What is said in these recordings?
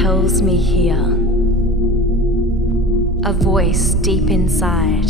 compels me here. A voice deep inside,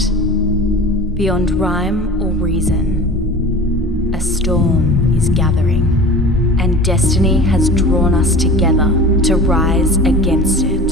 beyond rhyme or reason. A storm is gathering, and destiny has drawn us together to rise against it.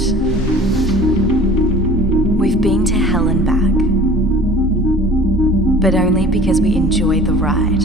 We've been to hell and back, but only because we enjoy the ride.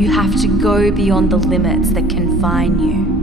You have to go beyond the limits that confine you,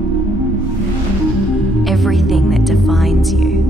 you,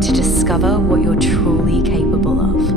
to discover what you're truly capable of.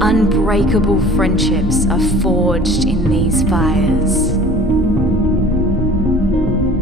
Unbreakable friendships are forged in these fires.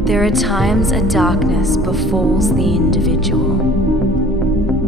There are times a darkness befalls the individual,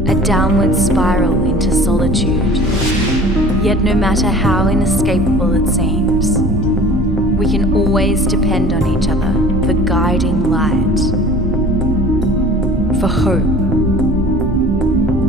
a downward spiral into solitude. Yet, no matter how inescapable it seems, we can always depend on each other for guiding light, for hope,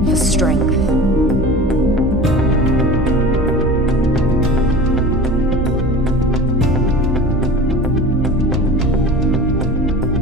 for strength.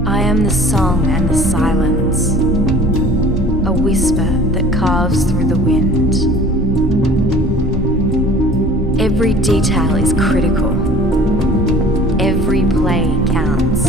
I am the song and the silence, a whisper that carves through the wind. Every detail is critical. Every play counts.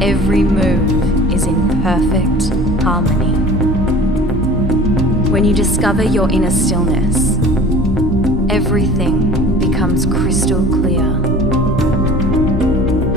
Every move is in perfect harmony. When you discover your inner stillness, everything becomes crystal clear.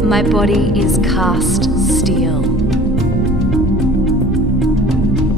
My body is cast steel,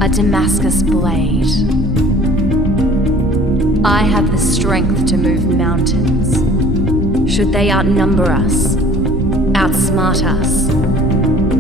a Damascus blade. I have the strength to move mountains. Should they outnumber us, outsmart us,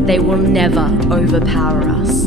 they will never overpower us.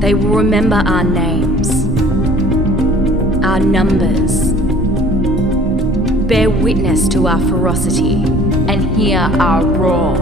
They will remember our names, our numbers, bear witness to our ferocity, and hear our roar.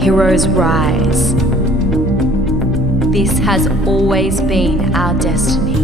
Heroes rise. This has always been our destiny.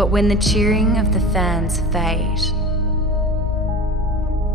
But when the cheering of the fans fade,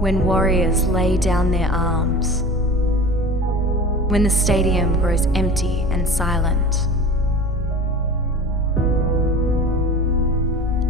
when warriors lay down their arms, when the stadium grows empty and silent,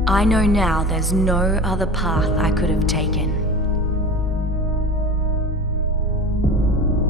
I know now there's no other path I could have taken.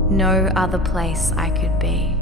No other place I could be.